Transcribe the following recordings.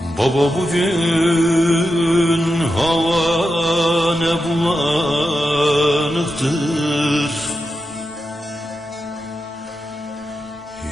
Baba bugün hava ne bulanıktır.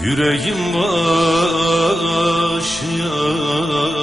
Yüreğim başı yanıktır.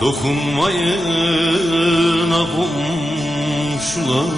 Dokunmayın ha komşular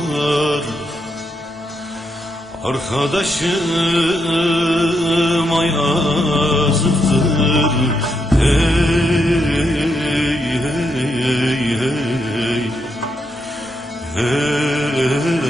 Arkadaşıma yazıktır. Hey hey hey Hey hey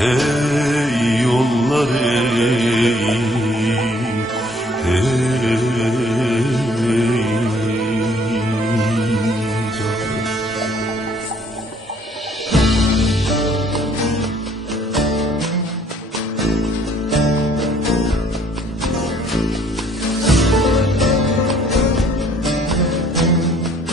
Hey yollar ey Hey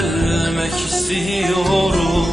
gelmek istiyorum.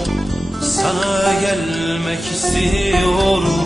Sana gelmek istiyorum.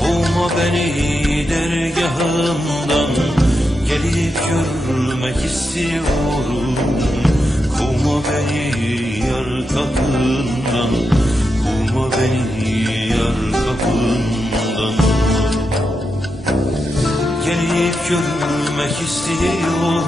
Kovma beni dergahından Gelip görmek istiyorum. Kovma beni yar kapından. Kovma beni yar kapından. Gelip görmek istiyorum.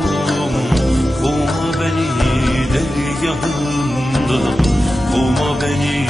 Kovma beni dergahından Kovma beni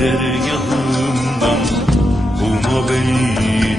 dergahından Kovma beni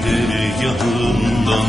dergahından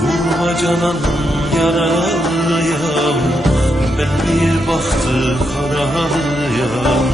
Vurma canan yarayam Ben bir bahtı karayam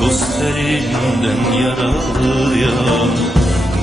Dost elinden yaralıyam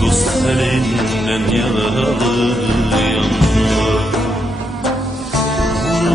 Dost elinden yaralıyam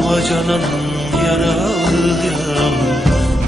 Vurma canan yaralıyam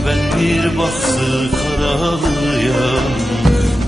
Ben bir bahtı karalıyam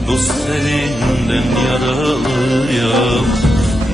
Dost elinden yaralıyam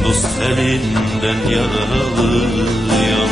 Dost elinden yaralıyam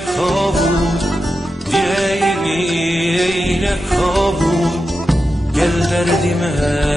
eyle kabul Dileğimi eyle kabul. Gel derdime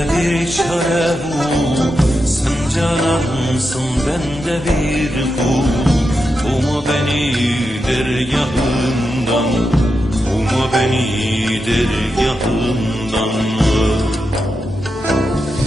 bir çare bul. Sen canansın ben de bir kul. Kovma beni dergahından Kovma beni dergahından.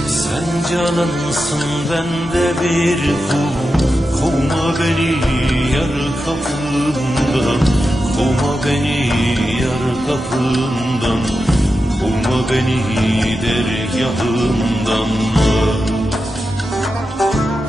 Sen canansın ben de bir kul Kovma beni yar kapından Kovma beni yar kapından Kovma beni dergahından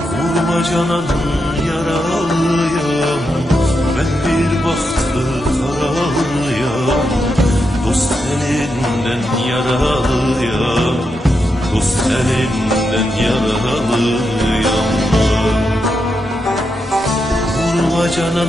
Vurma canan yaralıyam Ben bir bahtı karalıyam. Dost elinden yaralıyam Dost elinden yaralıyam Vurma canan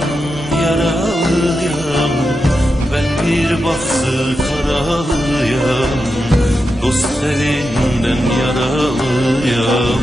yaralıyam Ben bir bahtı karalıyam. Dost elinden yaralıyam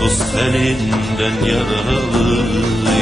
Dost elinden yaralıyam